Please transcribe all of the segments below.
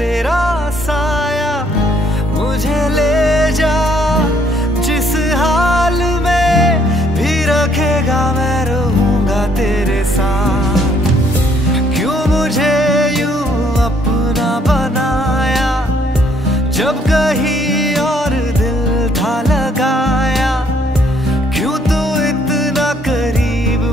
तेरा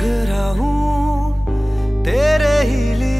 रहा हूँ तेरे ही लिए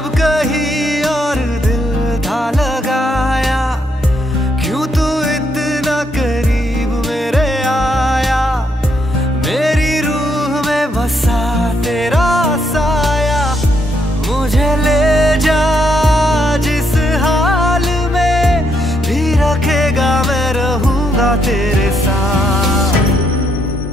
love a good.